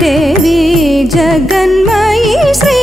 देवी जगन्मयी श्री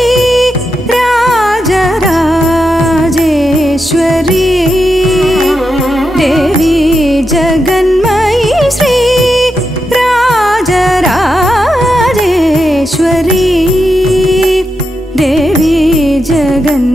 राजराजेश्वरी। देवी जगन्मयी श्री राजराजेश्वरी। देवी जगन्मयी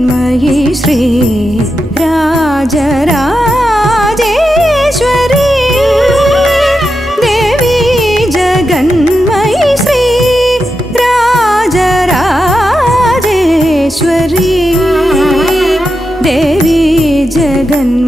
जगन्मयी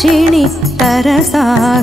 सरसभाषिणि तरसा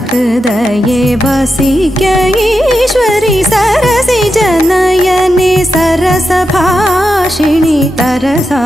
हृदये वसिक्य ईश्वरि सरसिजनयने सरसभाषिणि तरसा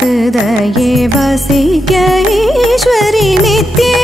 हृदये वसिक्य ईश्वरि नित्ये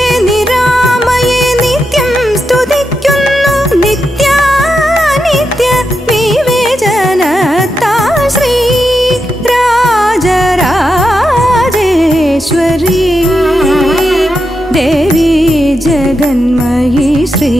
जगन्मयी श्री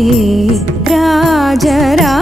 राजराजेश्वरी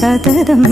सततम्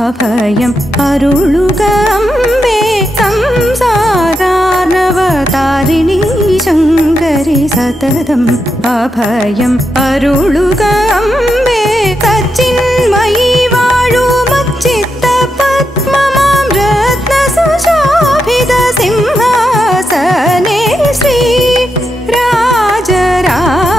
अभयम् अरुळुगम्बे संसारार्णवतारिणी शङ्करि सततम् अभयम् अरुळुगम्बे तच्चिन्मयी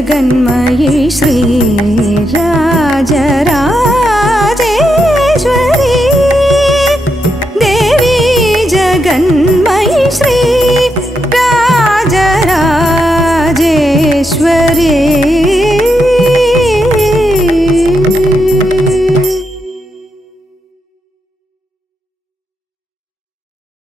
जगन्मयी श्री